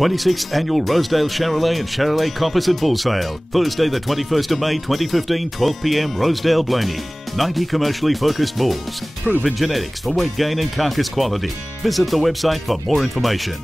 26th Annual Rosedale Charolais and Charolais Composite Bull Sale. Thursday, the 21st of May 2015, 12pm, Rosedale, Blayney. 90 commercially focused bulls. Proven genetics for weight gain and carcass quality. Visit the website for more information.